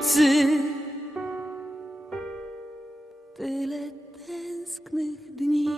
nocy. Tyle tęsknych dni.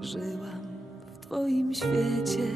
Żyłam w Twoim świecie,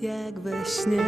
jak we śnie.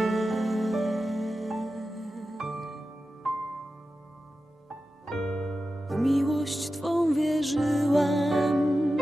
Miłość Twą wierzyłam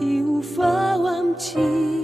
i ufałam Ci.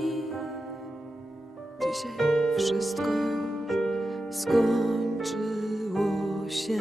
Dzisiaj wszystko już skończyło się.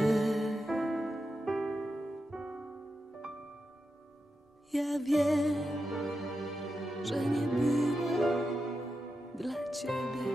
Ja wiem, że nie było dla Ciebie,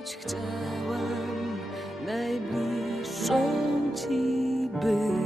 choć chciałam najbliższą Ci być.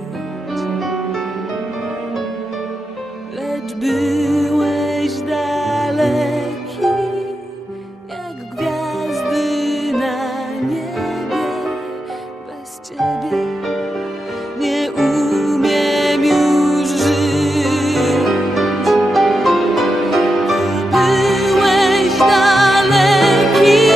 Bez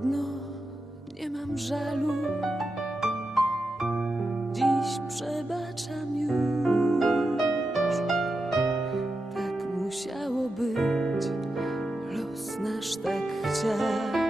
Trudno, nie mam żalu. Dziś przebaczam już. Tak musiało być, los nasz tak chciał.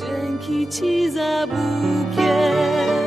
Dzięki ci za bukiet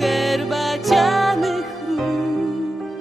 herbacianych róż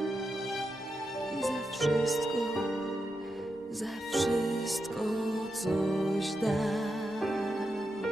i za wszystko, za wszystko coś dam.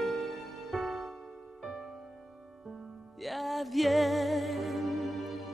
Ja wiem,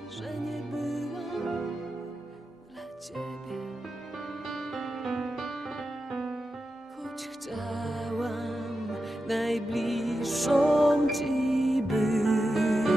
że nie byłam dla ciebie, choć chciałam najbliższą ci być,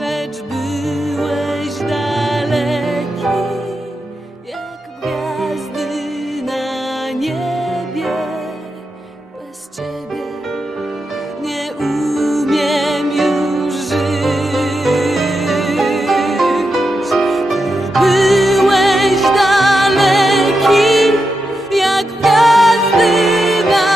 lecz byłem.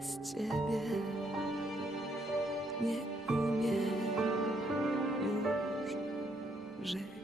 bez ciebie nie umiem już żyć.